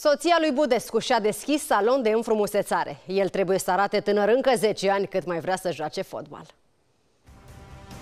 Soția lui Budescu și-a deschis salon de înfrumusețare. El trebuie să arate tânăr încă 10 ani cât mai vrea să joace fotbal.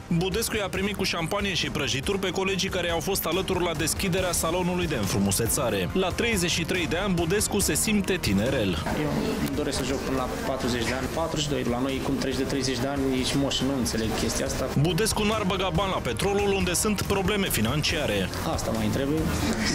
Budescu i-a primit cu șampanie și prăjituri pe colegii care au fost alături la deschiderea salonului de înfrumusețare. La 33 de ani, Budescu se simte tinerel. Eu îmi doresc să joc până la 40 de ani, 42. La noi, cum treci de 30 de ani, ești moș, nu înțeleg chestia asta. Budescu n-ar băga bani la petrolul unde sunt probleme financiare. Asta mai trebuie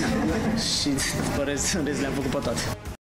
și după rest, rest le-am făcut pe toate.